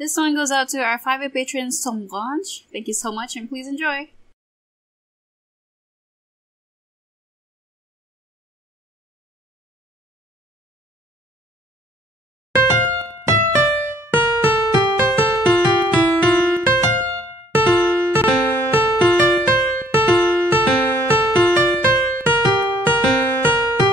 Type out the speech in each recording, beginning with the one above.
This one goes out to our 5 patrons Tom Blanche. Thank you so much and please enjoy.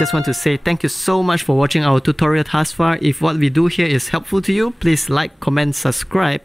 Just want to say thank you so much for watching our tutorial thus far. If what we do here is helpful to you, please like, comment, subscribe,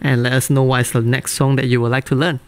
and let us know what is the next song that you would like to learn.